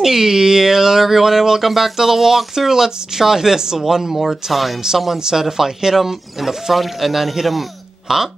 Hello everyone and welcome back to the walkthrough. Let's try this one more time. Someone said if I hit him in the front and then hit him... Huh?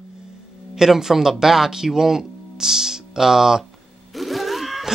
Hit him from the back, he won't... Uh...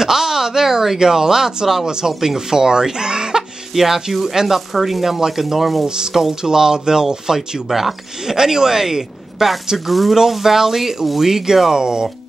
Ah, there we go. That's what I was hoping for. yeah, if you end up hurting them like a normal Skulltula, they'll fight you back. Anyway, back to Gerudo Valley we go.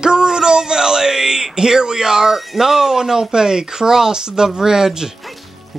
Gerudo Valley! Here we are! No, Nope, cross the bridge!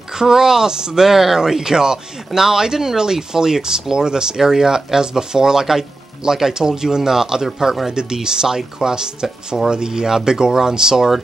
Cross, there we go. Now, I didn't really fully explore this area as before, like I like I told you in the other part when I did the side quest for the uh, Big sword.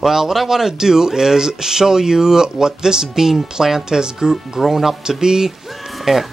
Well, what I want to do is show you what this bean plant has gr grown up to be, and...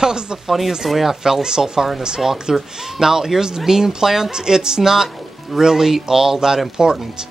that was the funniest way I fell so far in this walkthrough. Now, here's the bean plant. It's not really all that important.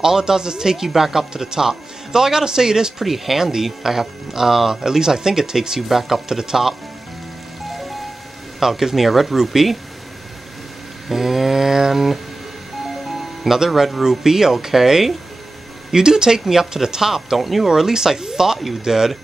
All it does is take you back up to the top. Though I gotta say, it is pretty handy. I have, uh, at least I think it takes you back up to the top. Oh, it gives me a red rupee. And... Another red rupee, okay. You do take me up to the top, don't you? Or at least I thought you did.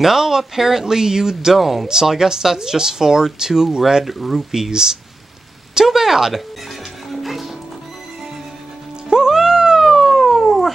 No, apparently you don't. So I guess that's just for two red rupees. Too bad! Woohoo!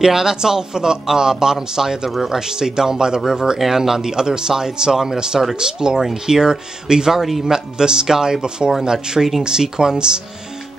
Yeah, that's all for the uh, bottom side of the river, I should say down by the river and on the other side, so I'm going to start exploring here. We've already met this guy before in that trading sequence.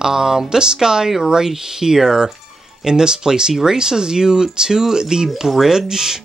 Um, this guy right here, in this place, he races you to the bridge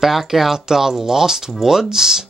back at uh, Lost Woods,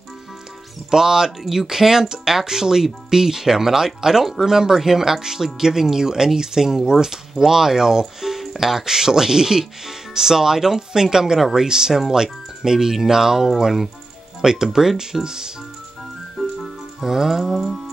but you can't actually beat him, and I, I don't remember him actually giving you anything worthwhile, actually. so I don't think I'm gonna race him, like, maybe now and... Wait, the bridge is... Uh...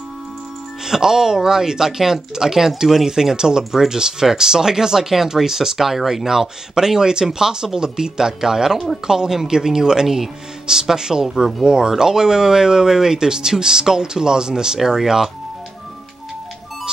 Oh, right, I can't, I can't do anything until the bridge is fixed, so I guess I can't race this guy right now. But anyway, it's impossible to beat that guy. I don't recall him giving you any special reward. Oh, wait, wait, wait, wait, wait, wait, wait, there's two Skulltulas in this area.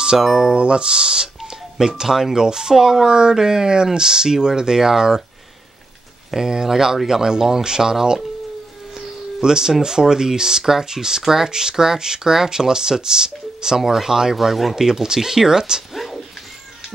So, let's make time go forward and see where they are. And I already got my long shot out. Listen for the scratchy scratch, scratch, scratch, unless it's somewhere high where I won't be able to hear it.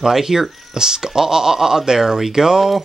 I hear a sc oh, oh, oh, oh, there we go.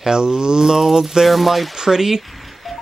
Hello there, my pretty.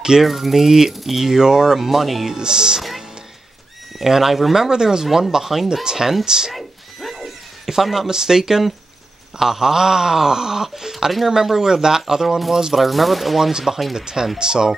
Give me your monies. And I remember there was one behind the tent, if I'm not mistaken. Aha! I didn't remember where that other one was, but I remember the ones behind the tent, so...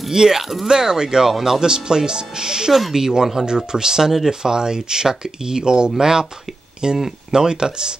Yeah, there we go. Now this place should be 100%ed if I check ye old map in... No, wait, that's...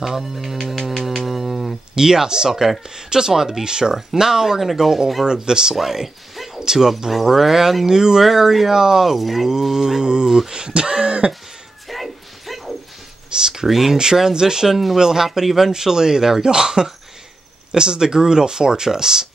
Um... Yes, okay. Just wanted to be sure. Now we're gonna go over this way. To a brand new area! Ooh! Screen transition will happen eventually. There we go. this is the Gerudo Fortress.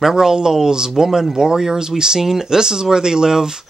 Remember all those woman warriors we seen? This is where they live.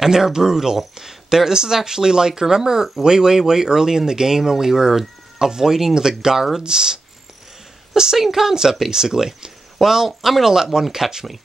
And they're brutal. They're, this is actually like, remember way, way, way early in the game when we were avoiding the guards? The same concept, basically. Well, I'm gonna let one catch me.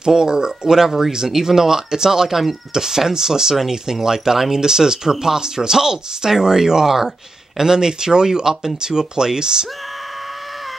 For whatever reason, even though it's not like I'm defenseless or anything like that. I mean, this is preposterous. Halt! Stay where you are! And then they throw you up into a place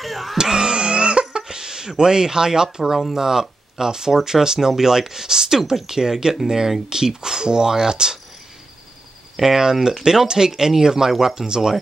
way high up around the uh, fortress, and they'll be like, Stupid kid, get in there and keep quiet. And they don't take any of my weapons away,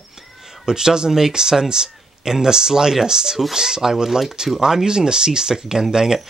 which doesn't make sense in the slightest. Oops, I would like to... I'm using the C-stick again, dang it.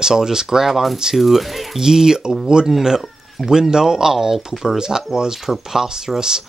So I'll just grab onto ye wooden window. Oh, poopers, that was preposterous.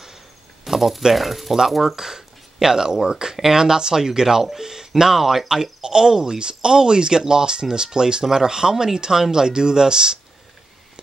How about there? Will that work? Yeah, that'll work. And that's how you get out. Now, I, I always, always get lost in this place, no matter how many times I do this.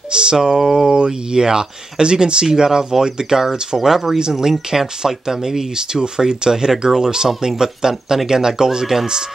So, yeah. As you can see, you gotta avoid the guards. For whatever reason, Link can't fight them. Maybe he's too afraid to hit a girl or something, but then, then again, that goes against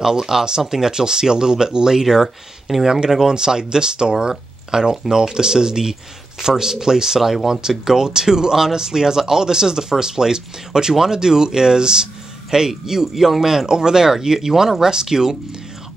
uh, uh, something that you'll see a little bit later. Anyway, I'm gonna go inside this door. I don't know if this is the first place that I want to go to, honestly, as like, oh, this is the first place. What you want to do is, hey, you young man over there, you, you want to rescue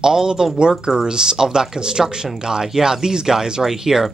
all of the workers of that construction guy. Yeah, these guys right here.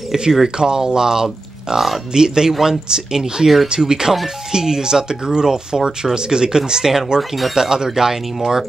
If you recall, uh, uh, the, they went in here to become thieves at the Gerudo Fortress because they couldn't stand working with that other guy anymore.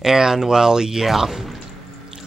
And, well, yeah.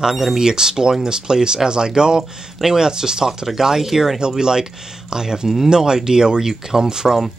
I'm going to be exploring this place as I go. Anyway, let's just talk to the guy here, and he'll be like, I have no idea where you come from,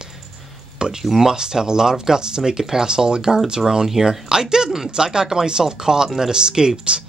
but you must have a lot of guts to make it past all the guards around here. I didn't! I got myself caught and then escaped.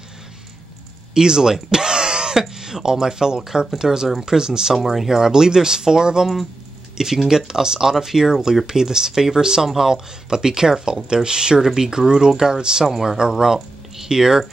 Easily. all my fellow carpenters are in prison somewhere in here. I believe there's four of them. If you can get us out of here, we'll repay this favor somehow, but be careful. There's sure to be Gerudo guards somewhere around here.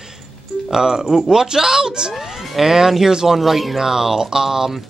Uh, watch out! And here's one right now. Um,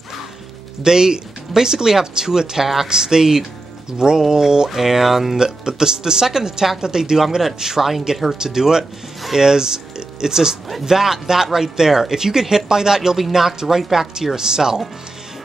they basically have two attacks. They roll and but the, the second attack that they do I'm gonna try and get her to do it is it's just that that right there if you get hit by that you'll be knocked right back to your cell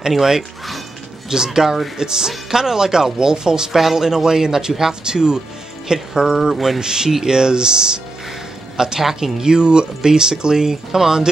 anyway just guard it's kind of like a Wolfos battle in a way in that you have to hit her when she is attacking you, basically. Come on.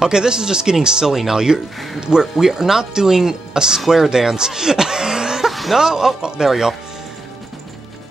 Okay, this is just getting silly now. You're, we're, we are not doing a square dance. no, oh, oh, there we go.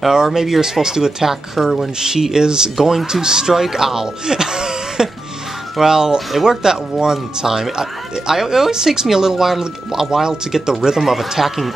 Or maybe you're supposed to attack her when she is going to strike. Ow. well, it worked that one time. I, I, it always takes me a little while, a while to get the rhythm of attacking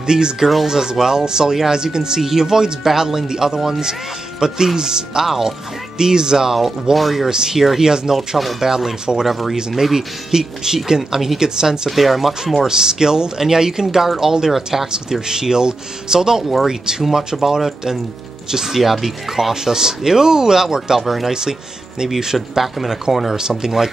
these girls as well. So yeah, as you can see, he avoids battling the other ones but these, ow, these uh, warriors here, he has no trouble battling for whatever reason. Maybe he, she can, I mean, he could sense that they are much more skilled, and yeah, you can guard all their attacks with your shield, so don't worry too much about it, and just, yeah, be cautious. Ooh, that worked out very nicely. Maybe you should back him in a corner or something like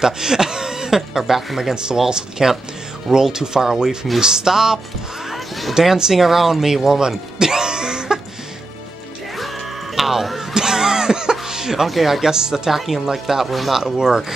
that. or back him against the wall so they can't roll too far away from you. Stop dancing around me, woman. Ow. okay, I guess attacking him like that will not work.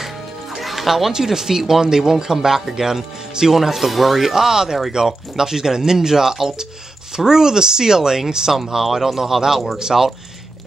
Now, once you defeat one, they won't come back again, so you won't have to worry. Ah, there we go. Now she's gonna ninja out through the ceiling somehow. I don't know how that works out.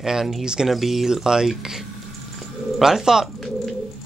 And he's gonna be like... But I thought...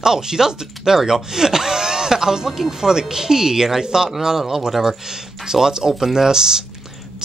Oh, she does... There we go. I was looking for the key, and I thought, I don't know, whatever. So let's open this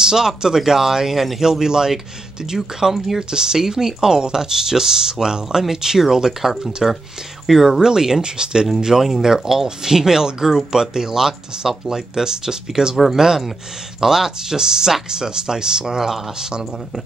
talk to the guy, and he'll be like, Did you come here to save me? Oh, that's just swell. I'm Ichiro the Carpenter. We were really interested in joining their all-female group, but they locked us up like this just because we're men. Now that's just sexist, I swear. Ah, son of a...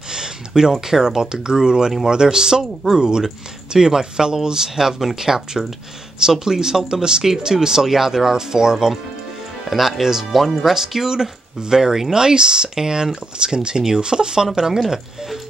We don't care about the Gerudo anymore. They're so rude. Three of my fellows have been captured, so please help them escape too. So yeah, there are four of them. And that is one rescued. Very nice. And let's continue. For the fun of it, I'm going to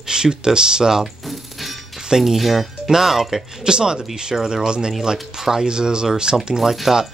shoot this uh, thingy here. Nah, okay. Just wanted to be sure there wasn't any like prizes or something like that.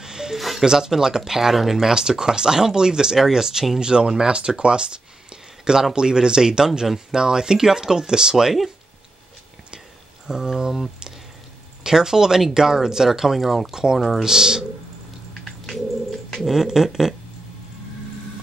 Because that's been like a pattern in Master Quest. I don't believe this area has changed though in Master Quest. Because I don't believe it is a dungeon. Now, I think you have to go this way. Um, careful of any guards that are coming around corners.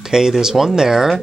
Okay, there's one there.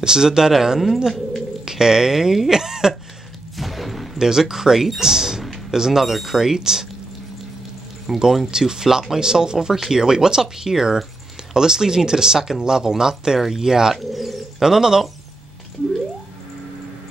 This is a dead end. Okay. there's a crate. There's another crate. I'm going to flop myself over here. Wait, what's up here? Well, this leads me to the second level. Not there yet. No, no, no, no.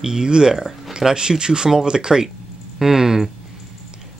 You there. Can I shoot you from over the crate? Hmm.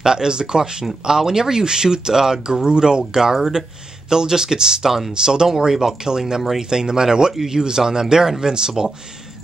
That is the question. Uh, whenever you shoot a Gerudo guard, they'll just get stunned, so don't worry about killing them or anything, no matter what you use on them, they're invincible.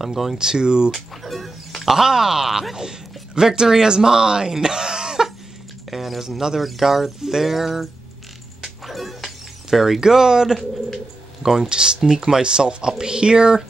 I'm going to... Aha! Victory is mine! and there's another guard there. Very good. I'm going to sneak myself up here.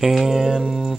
And...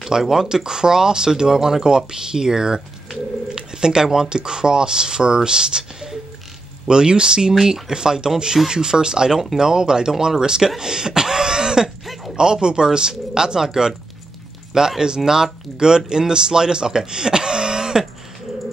Do I want to cross or do I want to go up here? I think I want to cross first. Will you see me if I don't shoot you first? I don't know, but I don't want to risk it. oh, poopers. That's not good. That is not good in the slightest. Okay.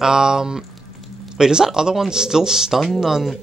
um, Wait, is that other one still stunned on...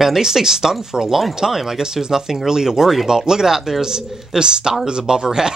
Man, they stay stunned for a long time. I guess there's nothing really to worry about. Look at that, there's there's stars above her head.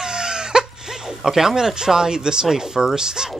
okay, I'm gonna try this way first.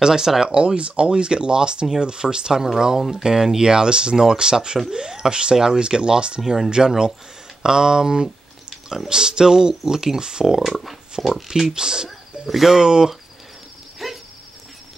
As I said, I always, always get lost in here the first time around, and yeah, this is no exception. I should say I always get lost in here in general. Um, I'm still looking for, for peeps. There we go.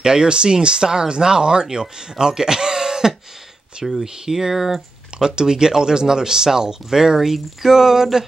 Yeah, you're seeing stars now, aren't you? Okay. Through here. What do we get? Oh, there's another cell. Very good.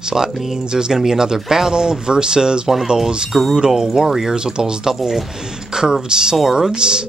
So that means there's going to be another battle versus one of those Gerudo warriors with those double curved swords.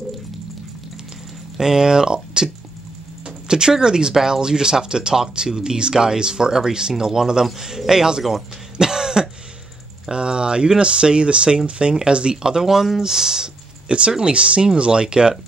And to, to trigger these battles, you just have to talk to these guys for every single one of them. Hey, how's it going? uh, you going to say the same thing as the other ones? It certainly seems like it.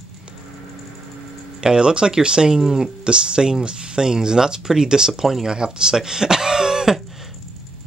Yeah, it looks like you're saying the same things, and that's pretty disappointing, I have to say.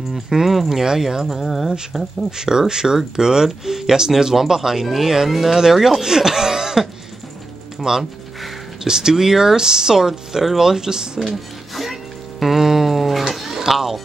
mm-hmm, yeah, yeah, uh, sure, sure, sure, good. Yes, and there's one behind me, and uh, there we go. Come on. Just do your sword third, well, just... Uh, mm, ow.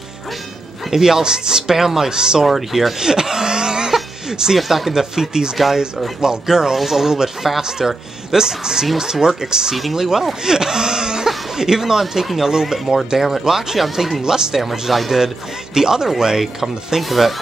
Maybe I'll spam my sword here. See if that can defeat these guys, or, well, girls, a little bit faster. This seems to work exceedingly well. Even though I'm taking a little bit more damage. Well, actually, I'm taking less damage than I did the other way, come to think of it.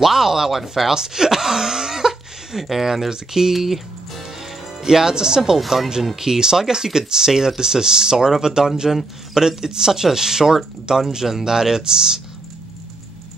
Wow, that went fast. and there's the key. Yeah, it's a simple dungeon key, so I guess you could say that this is sort of a dungeon, but it, it's such a short dungeon that it's...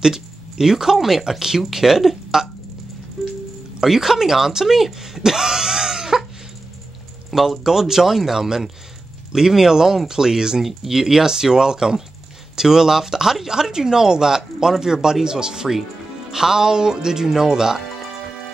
Did, did you call me a cute kid? Uh, are you coming on to me? well, go join them and leave me alone, please. And yes, you're welcome. Two left. How did how did you know that one of your buddies was free? How did you know that?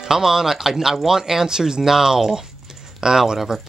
Come on, I I, I want answers now. Ah, whatever.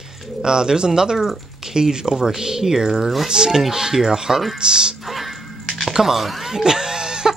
Uh, there's another cage over here. What's in here? Hearts? Oh, come on.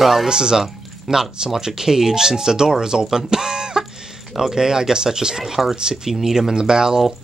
well, this is a not so much a cage since the door is open. okay, I guess that's just for hearts if you need them in the battle.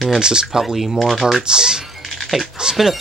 And it's just probably more hearts. Hey, spin it.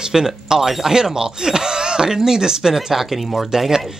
Spin it. Oh, I, I hit them all. I didn't need the spin attack anymore, dang it.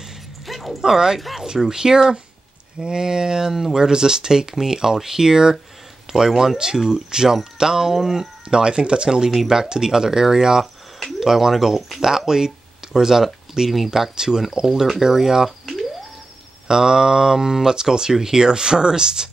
Alright, through here. And where does this take me? Out here. Do I want to jump down? No, I think that's going to lead me back to the other area. Do I want to go that way? Or is that leading me back to an older area. Um, let's go through here first.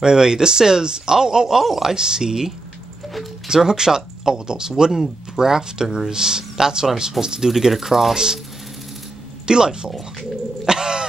Wait, wait, this is... Oh, oh, oh, I see. Is there a hook shot? Oh, those wooden rafters. That's what I'm supposed to do to get across. Delightful.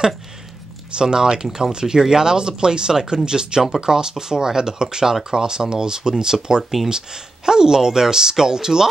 so now I can come through here. Yeah, that was the place that I couldn't just jump across before. I had the hook shot across on those wooden support beams. Hello there, Skulltula!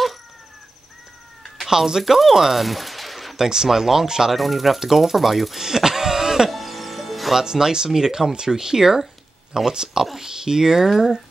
How's it going? Thanks to my long shot, I don't even have to go over by you. well, that's nice of me to come through here. Now what's up here?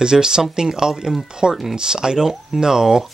Is there something of importance? I don't know.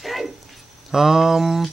Um...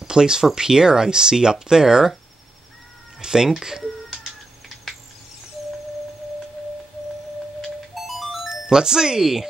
A place for Pierre I see up there. I think. Let's see!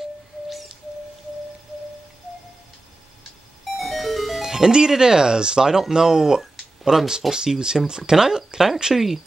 Indeed it is! I don't know what I'm supposed to use him for. Can I, can I actually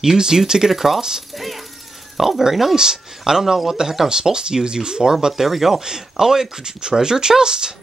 use you to get across? Oh, very nice. I don't know what the heck I'm supposed to use you for, but there we go. Oh, wait, treasure chest?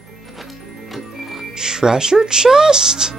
Treasure chest?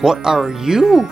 What are you?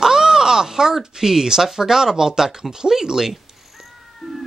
Ah, a heart piece! I forgot about that completely.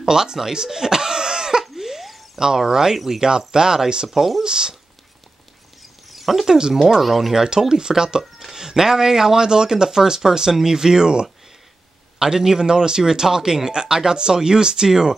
Well, that's nice. Alright, we got that, I suppose. I wonder if there's more around here. I totally forgot the... Navi, I wanted to look in the first person me view. I didn't even notice you were talking. I got so used to you.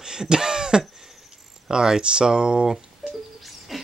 Alright, so...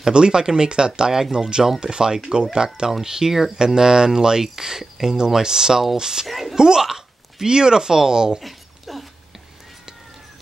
I believe I can make that diagonal jump if I go back down here and then, like, angle myself. Hooah! Beautiful!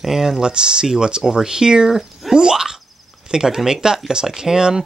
And let's see what's over here. Hooah! think I can make that. Yes, I can.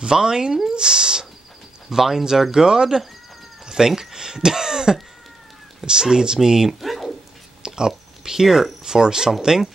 Vines. Vines are good. I think. this leads me up here for something.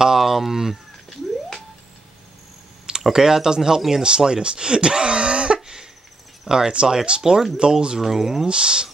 Um... Okay, that doesn't help me in the slightest. Alright, so I explored those rooms.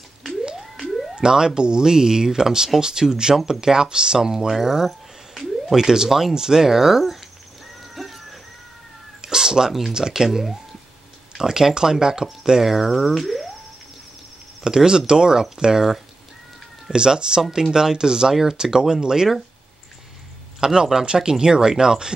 Now I believe I'm supposed to jump a gap somewhere. Wait, there's vines there. So that means I can... I can't climb back up there. But there is a door up there. Is that something that I desire to go in later? I don't know, but I'm checking here right now.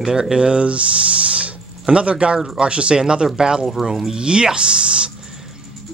There is another guard, I should say another battle room. Yes!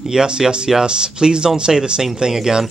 Yes, yes, yes. Please don't say the same thing again.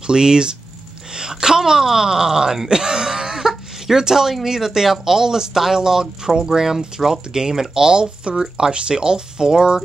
Please. Come on! You're telling me that they have all this dialogue programmed throughout the game and all three, I should say all four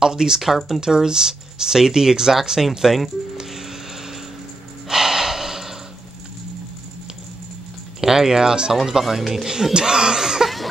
of these carpenters say the exact same thing? Yeah, yeah, someone's behind me.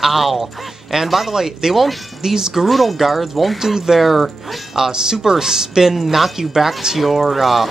Ow. And by the way, they won't, these Gerudo guards won't do their uh, super spin, knock you back to your uh,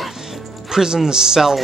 prison cell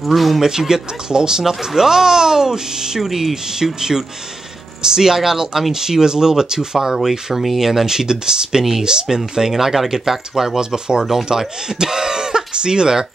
room if you get close enough to, oh, shooty, shoot, shoot. See, I got, I mean, she was a little bit too far away from me, and then she did the spinny spin thing, and I gotta get back to where I was before, don't I? See you there.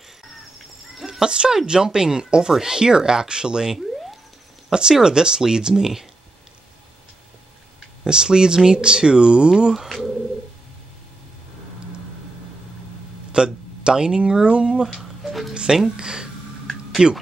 Let's try jumping over here, actually. Let's see where this leads me. This leads me to... The dining room, I think? You.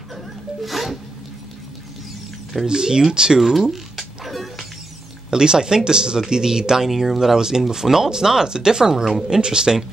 There's you too. At least I think this is the, the dining room that I was in before. No, it's not. It's a different room. Interesting.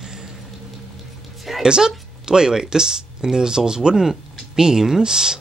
Is it? Wait, wait. This... And there's those wooden beams.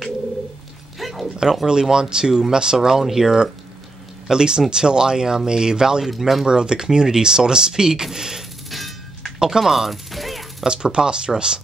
I don't really want to mess around here, at least until I am a valued member of the community, so to speak. Oh, come on. That's preposterous.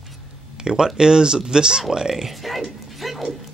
Okay, what is this way?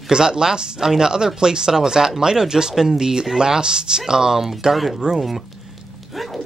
Because that last, I mean, that other place that I was at might have just been the last um, guarded room.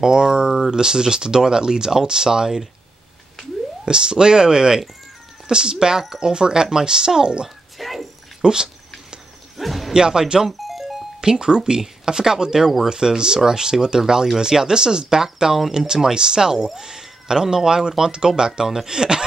Or this is just the door that leads outside. This, wait, wait, wait, wait. This is back over at my cell. Oops. Yeah, if I jump... Pink Rupee. I forgot what their worth is, or actually what their value is. Yeah, this is back down into my cell. I don't know why I would want to go back down there.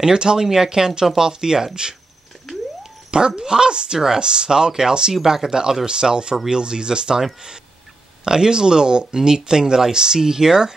and you're telling me I can't jump off the edge. Preposterous! Okay, I'll see you back at that other cell for realsies this time. Now here's a little neat thing that I see here.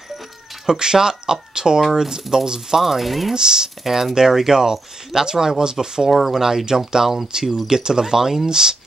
Hook shot up towards those vines, and there we go. That's where I was before when I jumped down to get to the vines.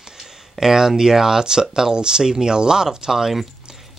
And yeah, that'll save me a lot of time.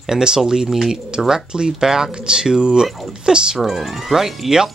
And this will lead me directly back to this room, right? Yep.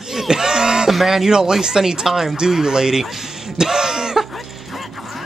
Man, you don't waste any time, do you, lady?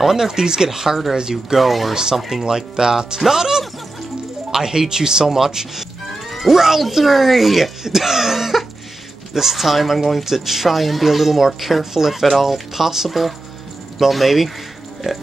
I wonder if these get harder as you go or something like that. No, no! I hate you so much. Round three! this time I'm going to try and be a little more careful if at all possible. Well, maybe. Uh,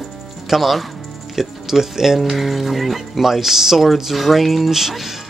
come on. Get within my sword's range.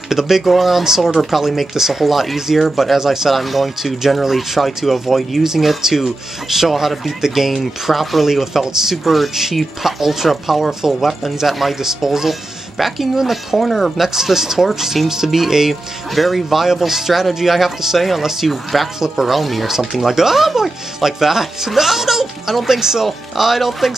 The Biggoron sword would probably make this a whole lot easier, but as I said, I'm going to generally try to avoid using it to show how to beat the game properly without super cheap, ultra powerful weapons at my disposal. Backing you in the corner next to this torch seems to be a very viable strategy, I have to say, unless you backflip around me or something like that. Oh boy! Like that. No, no! I don't think so. I don't think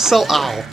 so. Ow.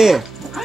Eh.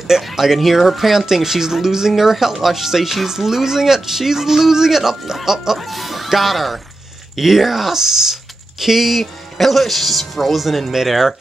eh. I can hear her panting. She's losing her health. I should say she's losing it. She's losing it. Up, up, up. Got her. Yes! Key. And look, she's frozen in midair.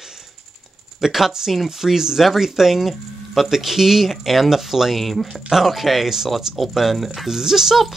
The cutscene freezes everything but the key and the flame. Okay, so let's open this up.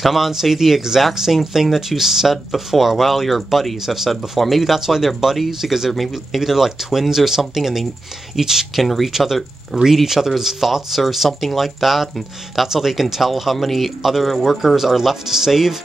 Come on, say the exact same thing that you said before. Well, your buddies have said before. Maybe that's why they're buddies because they're maybe maybe they're like twins or something, and they each can reach other read each other's thoughts or something like that, and that's how they can tell how many other workers are left to save.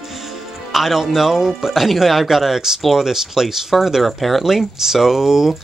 I don't know, but anyway, I've got to explore this place further apparently. So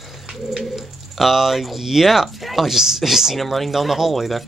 uh, yeah. Oh, I just seen him running down the hallway there.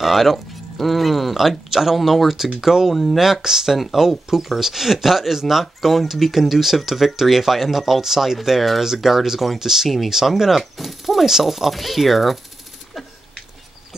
Uh, I don't Mm, I, I don't know where to go next, and oh, poopers. That is not going to be conducive to victory if I end up outside there, as the guard is going to see me. So I'm gonna pull myself up here,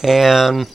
and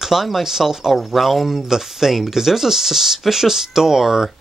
climb myself around the thing, because there's a suspicious door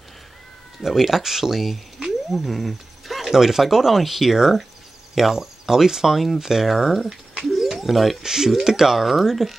that we actually... Hmm. No, wait, if I go down here, yeah, I'll, I'll be fine there. Then I shoot the guard.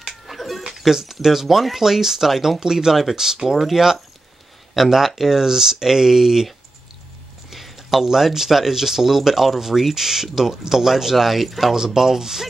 Because there's one place that I don't believe that I've explored yet, and that is a a ledge that is just a little bit out of reach. The the ledge that I that was above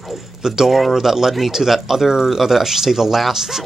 the door that led me to that other, other I should say the last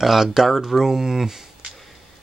uh, guard room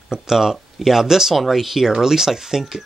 with the yeah this one right here, or at least I think.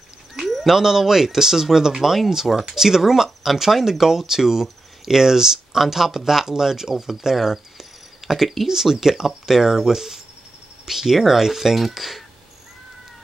No, no, no, wait. This is where the vines were. See, the room I'm trying to go to is on top of that ledge over there. I could easily get up there with Pierre, I think.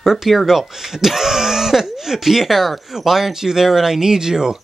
Where'd Pierre go? Pierre, why aren't you there when I need you?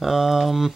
Um...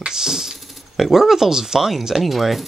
Let's... Wait, where were those vines, anyway?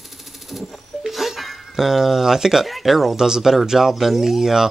Uh, I think an arrow does a better job than the, uh,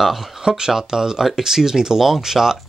uh, hook shot does. Uh, excuse me, the long shot.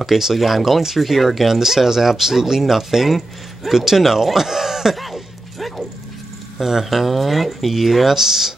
Okay, so yeah, I'm going through here again. This has absolutely nothing. Good to know. uh-huh, yes.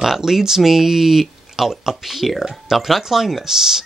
That leads me out up here. Now, can I climb this?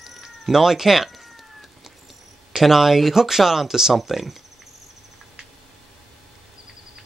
No, I can't. Can I hookshot onto something?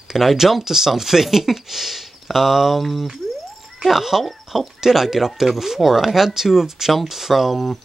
Can I jump to something? um, yeah, how, how did I get up there before? I had to have jumped from...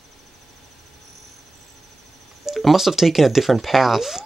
I must have taken a different path.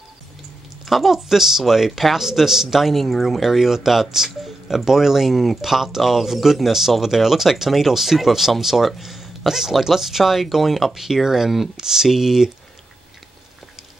How about this way, past this dining room area with that boiling pot of goodness over there. Looks like tomato soup of some sort. Let's like let's try going up here and see.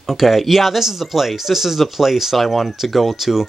Okay, yeah, this is the place. This is the place that I wanted to go to.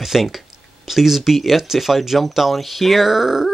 I think. Please be it if I jump down here.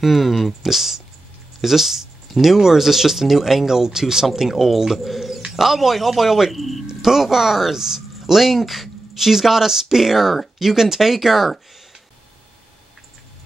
Hmm, this is this new or is this just a new angle to something old? Oh boy, oh boy, oh boy. Poopers! Link! She's got a spear! You can take her!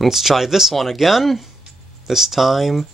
Let's try this one again. This time,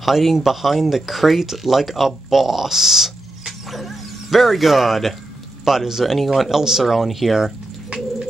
hiding behind the crate like a boss. Very good! But is there anyone else around here?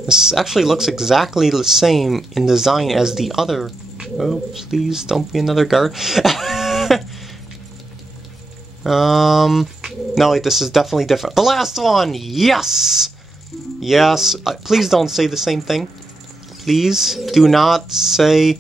This actually looks exactly the same in design as the other... Oh, please don't be another guard. um... No, wait, this is definitely different. The last one! Yes! Yes. Uh, please don't say the same thing. Please do not say...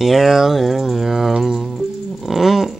Yeah, yeah, yeah. Mm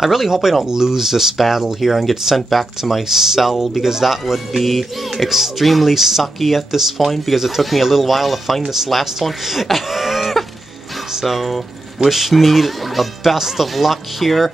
I really hope I don't lose this battle here and get sent back to my cell because that would be extremely sucky at this point because it took me a little while to find this last one. so, wish me the best of luck here.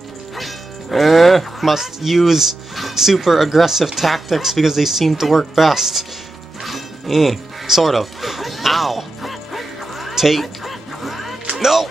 Uh, must use super aggressive tactics because they seem to work best. Eh, sort of. Ow. Take. No!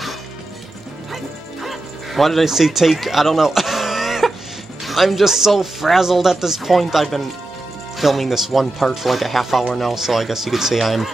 Why did I say take? I don't know. I'm just so frazzled at this point. I've been filming this one part for like a half hour now, so I guess you could say I'm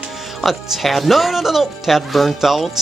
a tad... No, no, no, no! Tad burnt out.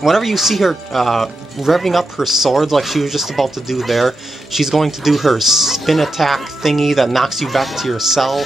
Whenever you see her uh, revving up her sword like she was just about to do there, she's going to do her spin attack thingy that knocks you back to your cell.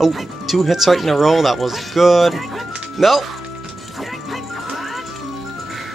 Oh, two hits right in a row. That was good. No!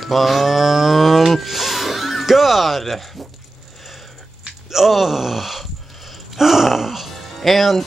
Come on. Good! Oh. and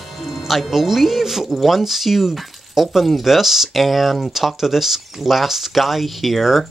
I believe once you open this and talk to this last guy here,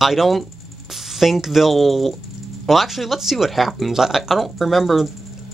I don't think they'll... Well, actually, let's see what happens. I, I don't remember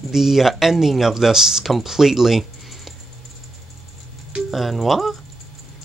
the uh, ending of this completely. And what?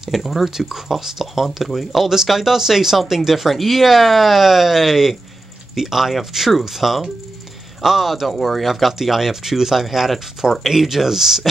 In order to cross the haunted way... Oh, this guy does say something different. Yay! The Eye of Truth, huh? Ah, oh, don't worry, I've got the Eye of Truth. I've had it for ages.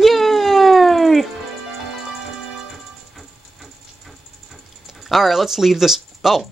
Yay! Alright, let's leave this... Oh!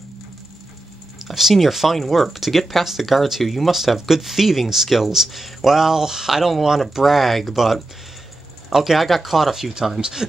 I've seen your fine work. To get past the guards here, you must have good thieving skills. Well, I don't want to brag, but... Okay, I got caught a few times.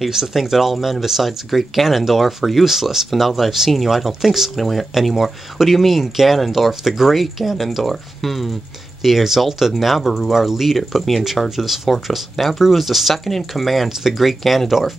I used to think that all men besides the great Ganondorf were useless, but now that I've seen you, I don't think so anymore. What do you mean, Ganondorf? The great Ganondorf? Hmm. The exalted Nabooru, our leader, put me in charge of this fortress. Nabooru is the second in command to the great Ganondorf,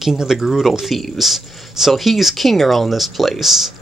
king of the Gerudo thieves. So he's king around this place.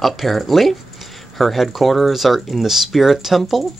Apparently, her headquarters are in the Spirit Temple,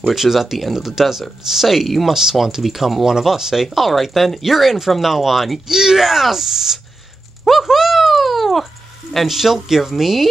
which is at the end of the desert. Say, you must want to become one of us, eh? Alright then, you're in from now on. Yes! Woohoo! And she'll give me...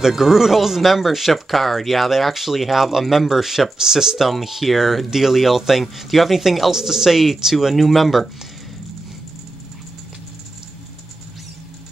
The Gerudo's membership card. Yeah, they actually have a membership system here, dealio thing. Do you have anything else to say to a new member?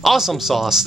Awesome sauce.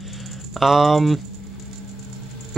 um...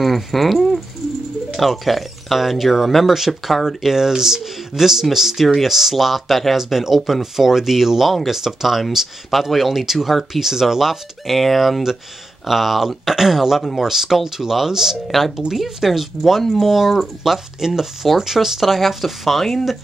Mm-hmm. Okay, and your membership card is this mysterious slot that has been open for the longest of times. By the way, only two heart pieces are left, and uh, 11 more Skulltulas. And I believe there's one more left in the fortress that I have to find.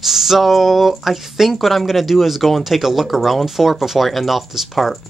So I think what I'm going to do is go and take a look around for it before I end off this part.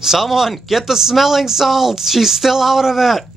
Someone, get the smelling salts! She's still out of it!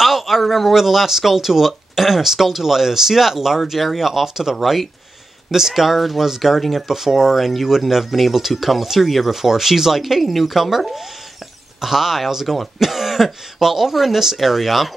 Oh, I remember where the last Skulltula, Skulltula is. See that large area off to the right? This guard was guarding it before, and you wouldn't have been able to come through here before. She's like, hey, newcomer. Hi, how's it going? well, over in this area,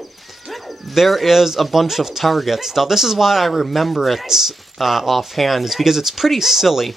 there is a bunch of targets. Now, this is why I remember it uh, offhand, is because it's pretty silly.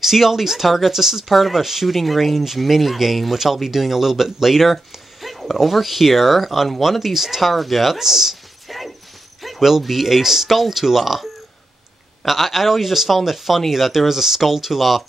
See all these targets? This is part of a shooting range mini game, which I'll be doing a little bit later. But over here, on one of these targets, will be a Skulltula. I, I always just found it funny that there was a Skulltula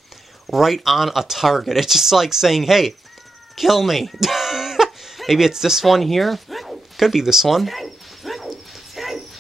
right on a target. It's just like saying, hey, kill me. Maybe it's this one here? Could be this one.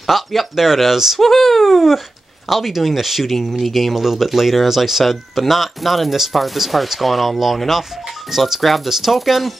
Oh, yep, there it is. Woohoo! I'll be doing the shooting mini game a little bit later, as I said, but not, not in this part. This part's going on long enough. So let's grab this token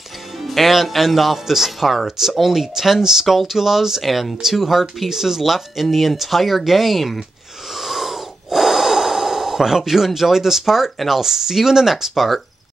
and end off this part. Only 10 Skulltulas and 2 heart pieces left in the entire game. I hope you enjoyed this part, and I'll see you in the next part.